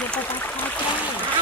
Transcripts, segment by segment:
Give her that back down.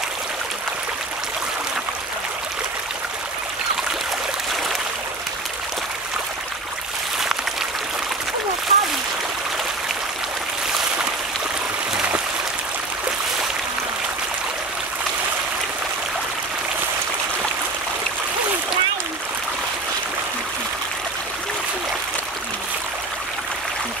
Thank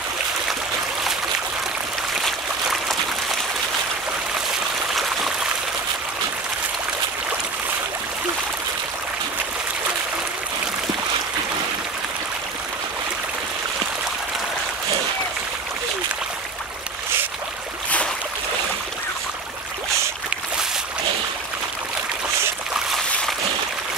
you.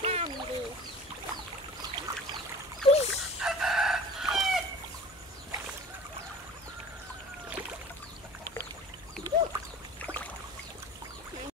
Candy.